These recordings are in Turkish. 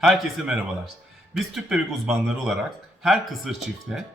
Herkese merhabalar. Biz tüp bebek uzmanları olarak her kısır çifte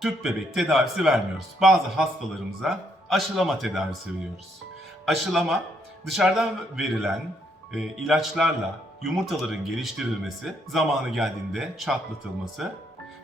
tüp bebek tedavisi vermiyoruz. Bazı hastalarımıza aşılama tedavisi veriyoruz. Aşılama dışarıdan verilen e, ilaçlarla yumurtaların geliştirilmesi, zamanı geldiğinde çatlatılması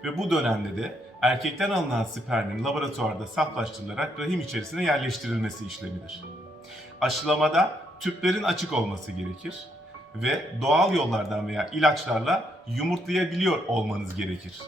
ve bu dönemde de erkekten alınan spermin laboratuvarda saflaştırılarak rahim içerisine yerleştirilmesi işlemidir. Aşılamada tüplerin açık olması gerekir ve doğal yollardan veya ilaçlarla yumurtlayabiliyor olmanız gerekir.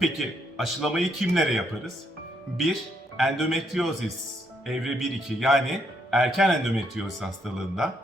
Peki aşılamayı kimlere yaparız? 1. Endometriozis evre 1-2 yani erken endometriozis hastalığında.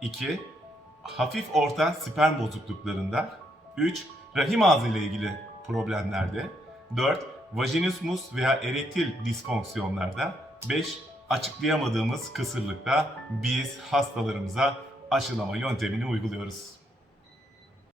2. Hafif orta sperm bozukluklarında. 3. Rahim ağzı ile ilgili problemlerde. 4. Vajinismus veya erektil disfonksiyonlarda. 5. Açıklayamadığımız kısırlıkta biz hastalarımıza aşılama yöntemini uyguluyoruz.